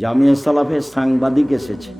জামিয়া সালাফে সাংবাদিক এসেছে।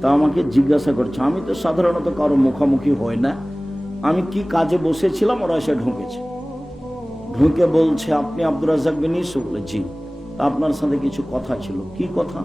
তা আমাকে জিজ্ঞাসা করছে, আমি তো সাধারণত কারও মুখোমুখি হই না। আমি কি কাজে বসেছিলাম? ওরা এসে ঢুকেছে। ঢুকে বলছে, আপনি আব্দুর রাজাক বিন ইউসুফ? বলে তা আপনার সাথে কিছু কথা ছিল। কি কথা?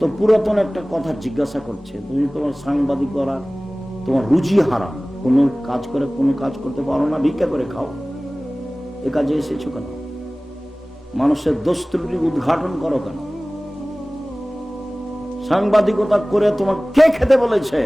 তো পুরাতন একটা কথা জিজ্ঞাসা করছে, তুমি তোমার সাংবাদিক করার তোমার রুচি হারাম। কোনো কাজ করে, কোনো কাজ করতে পারো না, ভিক্ষা করে খাও। এ কাজে এসেছ কেন? মানুষের দোষ উদ্ঘাটন করো কেন? সাংবাদিকতা করে তোমার কে খেতে বলেছে?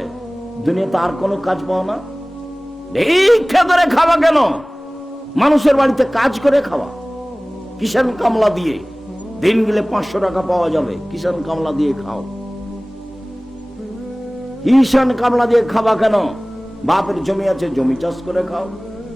দুনিয়াতে আর কোনো কাজ পাও না? ভিক্ষা করে খাওয়া কেন? মানুষের বাড়িতে কাজ করে খাওয়া। কিষান কামলা দিয়ে দিন গেলে পাঁচশো টাকা পাওয়া যাবে। কিষান কামলা দিয়ে খাও। কিষান কামলা দিয়ে খাওয়া কেন? বাপের জমি আছে, জমি চাষ করে খাও।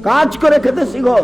কাজ করে খেতে শিখো।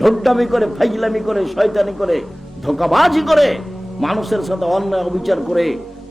ঢোকটামি করে, ফাইজলামি করে, শয়তানি করে, ধোকাবাজি করে মানুষের সাথে অন্যায় অবিচার করে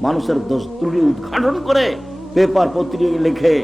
মানুষের দোষ ত্রুটি উদ্ঘাটন করে পেপার পত্রিকা লিখে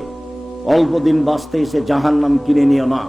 অল্প দিন বাঁচতে এসে জাহান নাম কিনে নিও না।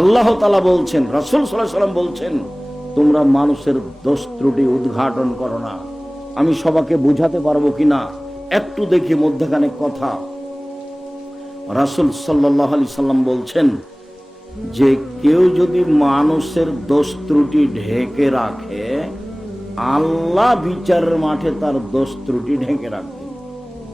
আল্লাহ তালা বলছেন, রসুল সাল্লাম বলছেন, তোমরা মানুষের দোষ ত্রুটি উদ্ঘাটন করো না। আমি সবাকে বুঝাতে পারব কিনা? একটু দেখি মধ্যখানে কথা। রাসুল সাল্লাহ আলি সাল্লাম বলছেন, যে কেউ যদি মানুষের দোষ ত্রুটি ঢেকে রাখে আল্লাহ বিচারের মাঠে তার দোষ ত্রুটি ঢেকে রাখবেন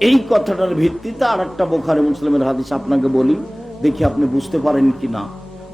এই কথাটার ভিত্তিতে আর একটা বোখারে মুসলিমের হাদিস আপনাকে বলি, দেখি আপনি বুঝতে পারেন কি না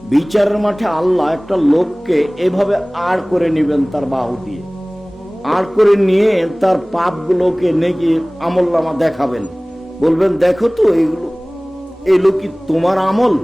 বিচারের মাঠে আল্লাহ একটা লোককে এভাবে আর করে নেবেন তার বাহু দিয়ে। আর করে নিয়ে তার পাপগুলোকে নেকি আমল দেখাবেন। বলবেন, দেখো তো এইগুলো এগুলো কি তোমার আমল?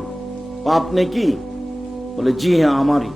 পাপ নাকি? বলে, জি হ্যাঁ আমারই।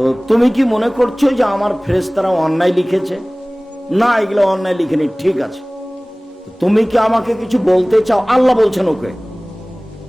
তো তুমি কি মনে করছ যে আমার ফেরেস্তারা অন্যায় লিখেছে? না, এগুলো অন্যায় লিখেনি, ঠিক আছে। তুমি কি আমাকে কিছু বলতে চাও? আল্লাহ বলছেন ওকে।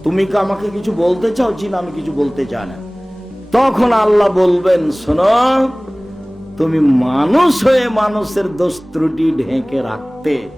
তুমি কি আমাকে কিছু বলতে চাও? জি আমি কিছু বলতে চাই না। তখন আল্লাহ বলবেন, শোনো, তুমি মানুষ হয়ে মানুষের দোষ ত্রুটি ঢেকে রাখতে,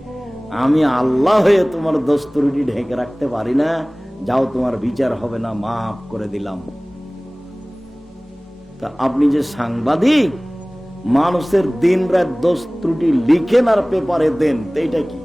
আমি আল্লাহ হয়ে তোমার দোষ ত্রুটি ঢেকে রাখতে পারি না। যাও, তোমার বিচার হবে না, মাফ করে দিলাম। তা আপনি যে সাংবাদিক, মানুষের দিন রাত দোষ ত্রুটি লিখেন আর পেপারে দেন এটা কি?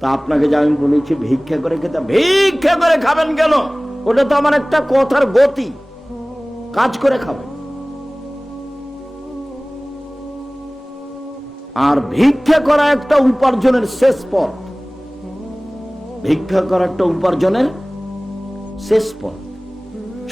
তা আপনাকে যে আমি বলেছি ভিক্ষা করে খেতে, ভিক্ষা করে খাবেন কেন? ওটা তো আমার একটা কথার গতি। কাজ করে খাবেন। আর ভিক্ষা করা একটা উপার্জনের শেষ পথ। ভিক্ষা করা একটা উপার্জনের শেষ পথ।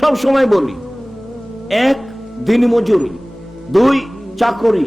সব সময় বলি, এক, দিন মজুরি, দুই, চাকরি,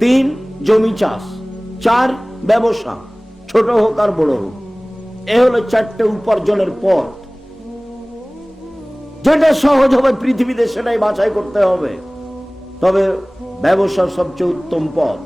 তিন, জমি চাষ, চার, ব্যবসা, ছোট হোক আর বড় হোক। এ হলো চারটে উপার্জনের পথ। যেটা সহজ হবে পৃথিবীতে সেটাই বাছাই করতে হবে। তবে ব্যবসা সবচেয়ে উত্তম পথ,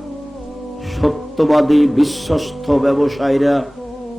সত্যবাদী, বিশ্বস্ত ব্যবসায়ীরা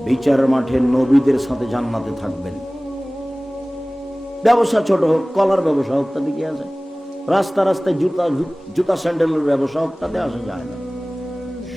বিচার মাঠে নবীদের সাথে জান্নাতে থাকবেন। ব্যবসা ছোট হোক, কলার ব্যবসা হোক, তাতে কি আছে? রাস্তা রাস্তায় জুতা জুতা স্যান্ডেলের ব্যবসা হোক, তাতে আসা যায় না।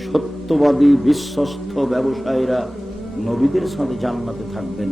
সত্যবাদী, বিশ্বস্ত ব্যবসায়ীরা নবীদের সাথে জান্নাতে থাকবেন।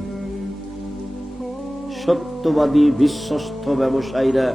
সত্যবাদী, বিশ্বস্ত ব্যবসায়ীরা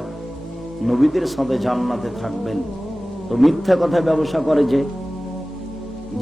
নবীদের সাথে জান্নাতে থাকবেন। তো মিথ্যা কথায় ব্যবসা করে যে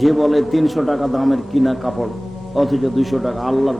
যে বলে তিনশো টাকা দামের কিনা কাপড়, অথচ দুইশো টাকা আল্লাহর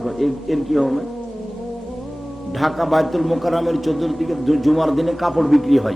এর কি হবে? ঢাকা বায়তুল মোকারামের চতুর্দিকে জুমার দিনে কাপড় বিক্রি হয়।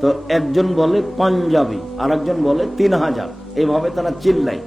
তো একজন বলে পাঞ্জাবি আর একজন বলে তিন হাজার। এইভাবে তারা চিল্লায়।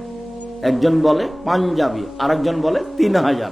একজন বলে পাঞ্জাবি আর একজন বলে তিন হাজার।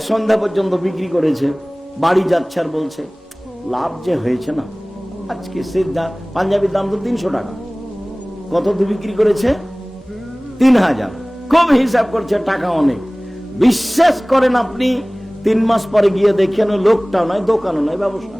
সন্ধ্যা পর্যন্ত বিক্রি করেছে। বাড়ি যাচ্ছে আর বলছে, লাভ যে হয়েছে না। আজকে সে পাঞ্জাবির দাম তো তিনশো টাকা। কত বিক্রি করেছে? তিন হাজার। খুব হিসাব করছে, টাকা অনেক। বিশ্বাস করেন আপনি তিন মাস পরে গিয়ে দেখেন লোকটাও নয় দোকানও নয় ব্যবসা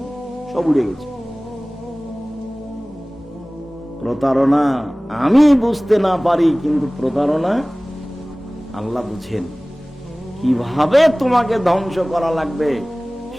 সব উড়ে গেছে। প্রতারণা আমি বুঝতে না পারি, কিন্তু প্রতারণা আল্লাহ বুঝেন। কীভাবে তোমাকে ধ্বংস করা লাগবে,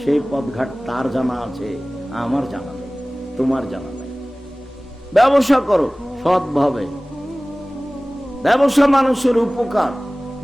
সেই পথঘাট তার জানা আছে, আমার জানা নেই, তোমার জানা নেই। ব্যবসা করো, সৎভাবে। ব্যবসা মানুষের উপকার।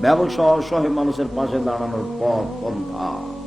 ব্যবসা অসহায় মানুষের পাশে দাঁড়ানোর পথ পন্থা।